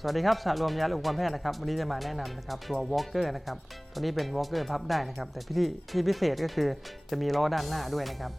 สวัสดีครับสารวมยาและอุปกรณ์แพทย์นะครับ วันนี้จะมาแนะนำนะครับตัว Walker นะครับ ตัวนี้เป็น Walker พับได้นะครับ แต่ที่ที่พิเศษก็คือจะมีล้อด้านหน้าด้วยนะครับ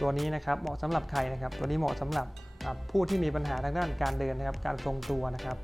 ตัวนี้นะครับเหมาะสำหรับใครนะครับ ตัวนี้เหมาะสำหรับผู้ที่มีปัญหาทางด้านการเดินนะครับ การทรงตัวนะครับ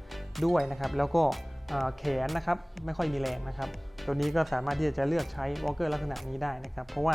ด้วยนะครับ แล้วก็แขนนะครับไม่ค่อยมีแรงนะครับ ตัวนี้ก็สามารถที่จะเลือกใช้ Walker ลักษณะนี้ได้นะครับ เพราะว่า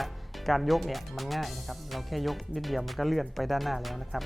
การยกเนี่ยมันง่ายนะครับ เราแค่ยกนิดเดียวมันก็เลื่อนไปด้านหน้าแล้วนะครับ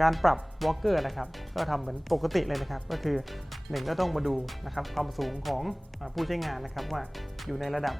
การปรับ Walker นะครับก็ทำเหมือนปกติเลยนะครับ ก็คือ1ก็ต้องมาดูนะครับความสูงของผู้ใช้งานนะครับว่าอยู่ในระดับ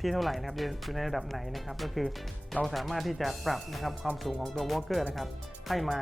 ที่เท่าไหร่นะครับอยู่ในระดับไหนนะครับ ก็คือเราสามารถที่จะปรับนะครับความสูงของตัว Walker นะครับให้มา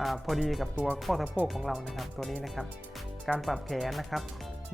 อพอดีกับตัวข้อสะโพกของเรานะครับ ตัวนี้นะครับ การปรับแขนนะครับ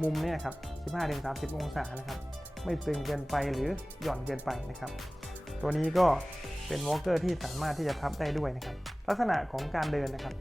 มุมนี่ยครับ 15-30 องศานะครับ ไม่ตึงเกินไปหรือหย่อนเกินไปนะครับ ตัวนี้ก็เป็นวอล์กเกอร์ที่สามารถที่จะพับได้ด้วยนะครับ ลักษณะของการเดินนะครับ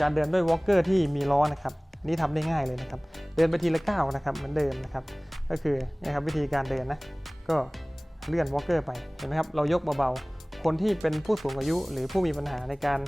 การเดินด้วยวอล์กเกอร์ที่มีล้อนะครับนนี้ทำได้ง่ายเลยนะครับ เดินไปทีละก้าวนะครับเหมือนเดิมนะครับ ก็คือนะครับวิธีการเดินนะ ก็เลื่อนวอล์กเกอร์ไปเห็นไหมครับเรายกเบาๆ คนที่เป็นผู้สูงอายุ หรือผู้มีปัญหาในการ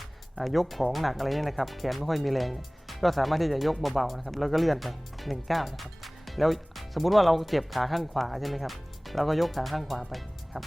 ยกของหนักอะไรเนี่ยนะครับ แขนไม่ค่อยมีแรงเนี่ยก็สามารถที่จะยกเบาๆนะครับ แล้วก็เลื่อนไป1ก้าวนะครับ แล้วสมมุติว่าเราเจ็บขาข้างขวาใช่ไหมครับเราก็ยกขาข้างขวาไปครับ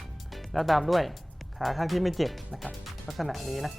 แล้วตามด้วยขาข้างที่ไม่เจ็บนะครับ ลักษณะนี้นะ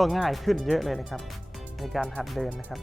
ก็ง่ายขึ้นเยอะเลยนะครับ ในการหัดเดินนะครับ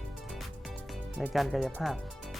ในการกายภาพ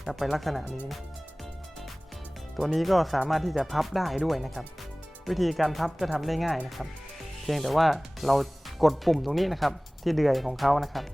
ก็ไปลักษณะนี้นะตัวนี้ก็สามารถที่จะพับได้ด้วยนะครับ วิธีการพับก็ทำได้ง่ายนะครับ เพียงแต่ว่าเรากดปุ่มตรงนี้นะครับ ที่เดือยของเขานะครับ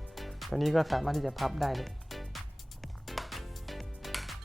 ตัวนี้ก็สามารถที่จะพับได้เลย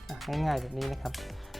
อะง่ายๆแบบนี้นะครับ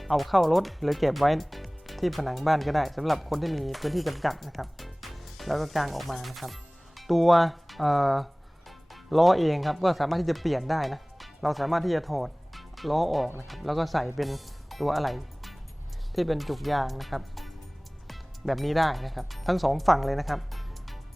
เอาเข้ารถหรือเก็บไว้ที่ผนังบ้านก็ได้สำหรับคนที่มีพื้นที่จำกัดนะครับ แล้วก็กางออกมานะครับ ตัวล้อเองครับก็สามารถที่จะเปลี่ยนได้นะเราสามารถที่จะถอดล้อออกนะครับแล้วก็ใส่เป็นตัวอะไหล่ที่เป็นจุกยางนะครับ แบบนี้ได้นะครับ ทั้งสองฝั่งเลยนะครับ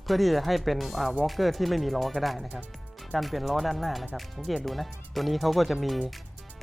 เพื่อที่จะให้เป็นวอลเกอร์ที่ไม่มีล้อก็ได้นะครับ การเปลี่ยนล้อด้านหน้านะครับ สังเกตดูนะตัวนี้เขาก็จะมี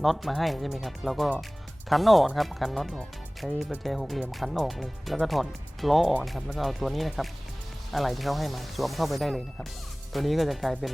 น็อตมาให้ใช่ไหมครับแล้วก็ขันออกนะครับขันน็อตออกใช้ประแจหกเหลี่ยมขันออกเลย แล้วก็ถอดล้อออกนะครับแล้วก็เอาตัวนี้นะครับ อะไรที่เขาให้มาสวมเข้าไปได้เลยนะครับ ตัวนี้ก็จะกลายเป็น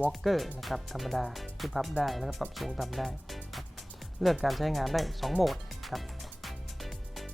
วอลเกอร์นะครับธรรมดาที่พับได้แล้วก็ปรับสูงต่ำได้ เลือกการใช้งานได้ 2 โหมดครับ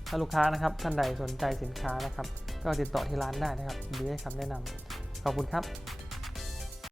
ถ้าลูกค้านะครับท่านใดสนใจสินค้านะครับ ก็ติดต่อที่ร้านได้นะครับดีให้คำแนะนำขอบคุณครับ